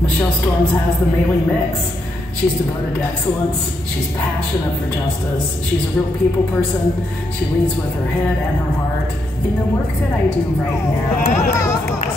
Michelle Storms has the Maleng mix. She's devoted to excellence. She's passionate for justice. She's a real people person. She leads with her head and her heart. In the work that I do right now,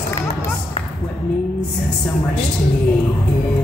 what means so much to me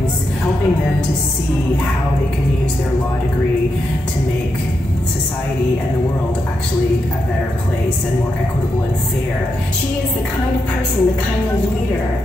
is helping them to see how they can use their law degree to make society and the world actually a better place and more equitable and fair. She is the kind of person, the kind of leader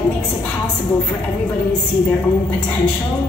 that makes it possible for everybody to see their own potential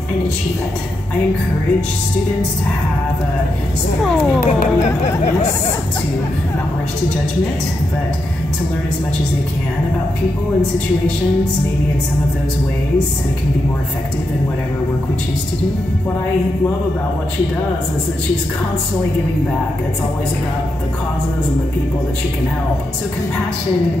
and achieve it. I encourage students to have a oh. spirit of openness, to not rush to judgment, but to learn as much as they can about people and situations. Maybe in some of those ways we can be more effective in whatever work we choose to do. What I love about what she does is that she's constantly giving back. It's always about the causes and the people that she can help. So compassion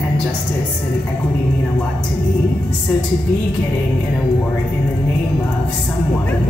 and justice and equity mean a lot to me. So to be getting an award in the name of someone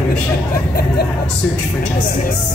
leadership and search for justice,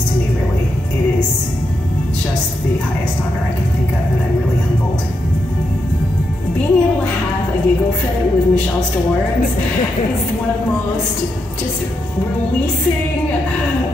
means to me really. It is just the highest honor I can think of and I'm really humbled. Being able to have a giggle fit with Michelle Storms is one of the most just releasing,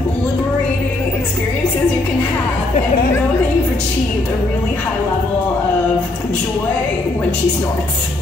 liberating experiences you can have. And you know that you've achieved a really high level of joy when she snorts.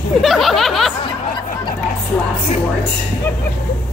Best laugh snort.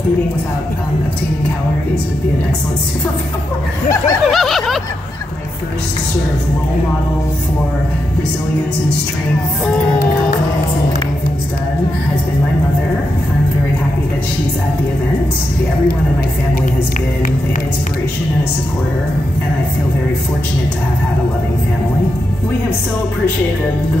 Eating without um, obtaining calories would be an excellent superpower. My first sort of role model for resilience and strength and confidence in getting things done has been my mother. I'm very happy that she's at the event. Everyone in my family has been an inspiration and a supporter, and I feel very fortunate to have had a loving family. We have so appreciated the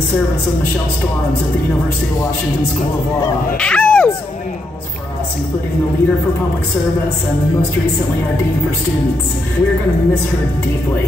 service of Michelle Storms at the University of Washington School of Law. She's us, including the leader for public service and most recently our dean for students. We're going to miss her deeply.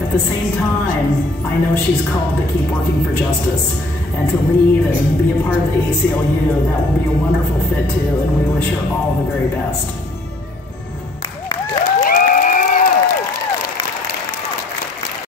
At the same time, I know she's called to keep working for justice and to lead and be a part of the ACLU. That will be a wonderful fit too, and we wish her all the very best.